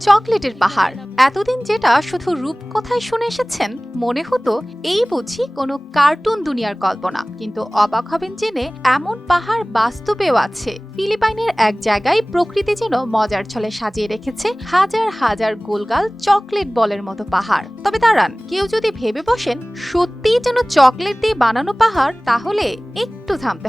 চকলেটের পাহাড়। এতদিন যেটা শুধু রূপকথায় শুনে এসেছেন, মনে হতো এই বুঝি কোনো কার্টুন দুনিয়ার কল্পনা। কিন্তু অবাক হবেন জেনে এমন পাহাড় বাস্তবেও আছে। ফিলিপাইনের এক জায়গায় প্রকৃতি যেন মজার ছলে সাজিয়ে রেখেছে হাজার হাজার গোলগাল চকলেট বলের মতো পাহাড়। তবে দাঁড়ান, কেউ যদি ভেবে বসেন, সত্যিই যেন চকলেট দিয়ে বানানো পাহাড়, তাহলে একটু থামতে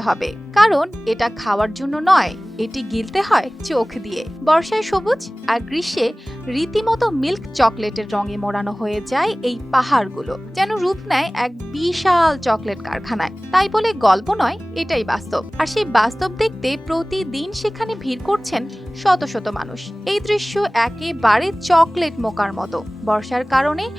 হবে। কারণ এটা খাওয়ার জন্য নয় এটি গিলতে হয় চোখ দিয়ে। বর্ষায় সবুজ আর গ্রীষ্মে রীতিমতো মিল্ক চকলেটের রঙে মোড়ানো হয়ে যায় এই পাহাড়গুলো, যেন রূপ নেয় এক বিশাল চকলেট কারখানায়। তাই বলে গল্প নয়, এটাই বাস্তব। আর সেই বাস্তব দেখতে প্রতিদিন সেখানে ভিড় করছেন শত শত মানুষ। এই দৃশ্য একেবারে চকলেট মোকার মতো। বর্ষার কারণে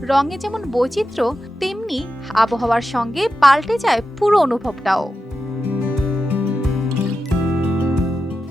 রঙে যেমন বৈচিত্র্য, তেমনি আবহাওয়ার সঙ্গে পাল্টে যায় পুরো অনুভবটাও।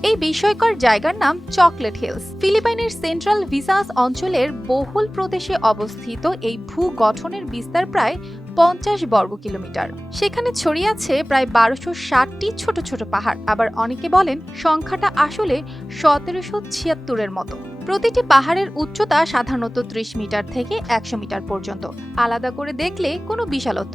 এই বিস্ময়কর জায়গার নাম চকলেট হিলস। ফিলিপাইনের সেন্ট্রাল ভিসাস অঞ্চলের বহুল প্রদেশে অবস্থিত এই ভূ গঠনের বিস্তার প্রায় পঞ্চাশ বর্গ কিলোমিটার। সেখানে ছড়িয়ে আছে প্রায় বারোশো ষাটটি ছোট ছোট পাহাড়। আবার অনেকে বলেন সংখ্যাটা আসলে সতেরোশো ছিয়াত্তরের মতো। প্রতিটি পাহাড়ের উচ্চতা সাধারণত ত্রিশ মিটার থেকে একশো মিটার পর্যন্ত। আলাদা করে দেখলে কোনো বিশালত্ব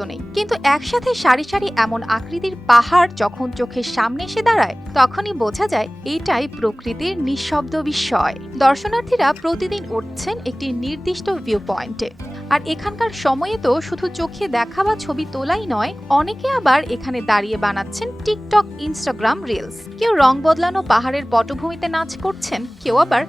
নেই। কিন্তু একসাথে সারি সারি এমন আকৃতির পাহাড় যখন চোখের সামনে এসে দাঁড়ায়, তখনই বোঝা যায় এটাই প্রকৃতির নিঃশব্দ বিস্ময়। দর্শনার্থীরা প্রতিদিন উঠছেন একটি নির্দিষ্ট ভিউ পয়েন্টে আর এখানকার সময়ে তো শুধু চোখে দেখা বা ছবি তোলাই নয়, অনেকে আবার এখানে দাঁড়িয়ে বানাচ্ছেন টিকটক, ইনস্টাগ্রাম রিলস কেউ রং বদলানো পাহাড়ের পটভূমিতে নাচ করছেন, কেউ আবার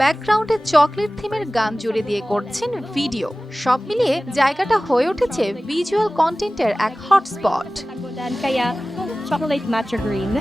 ব্যাকগ্রাউন্ডে চকলেট থিমের গান জুড়ে দিয়ে করছেন ভিডিও সব মিলিয়ে জায়গাটা হয়ে উঠেছে ভিজুয়াল কন্টেন্টের এক হটস্পট chocolate matcha green.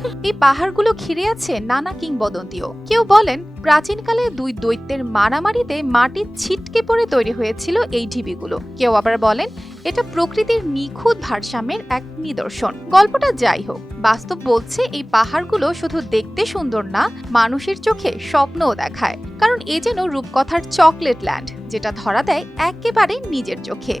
এই পাহাড়গুলো ঘিরে আছে নানা কিংবদন্তিও। কেউ বলেন, প্রাচীনকালে দুই দৈত্যের মারামারিতে মাটি ছিটকে পড়ে তৈরি হয়েছিল এই ঢিবিগুলো। কেউ আবার বলেন, এটা প্রকৃতির নিখুঁত ভারসাম্যের এক নিদর্শন। গল্পটা যাই হোক, বাস্তব বলছে এই পাহাড়গুলো শুধু দেখতে সুন্দর না, মানুষের চোখে স্বপ্নও দেখায়। কারণ এ যেন রূপকথার চকলেট ল্যান্ড, যেটা ধরা দেয় একেবারে নিজের চোখে।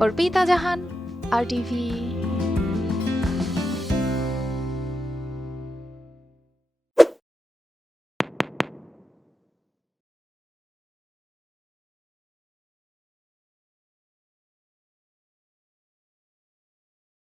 অর্পিতা জাহান। আর টিভি